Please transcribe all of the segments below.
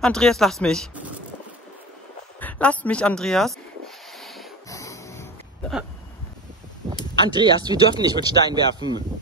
Andreas, lass mich. Lass mich, Andreas. Andreas, wir dürfen nicht mit Stein werfen.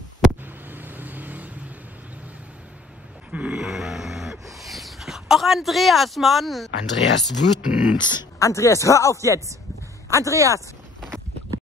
Och, Andreas, Mann. Andreas wütend. Andreas, hör auf jetzt. Andreas.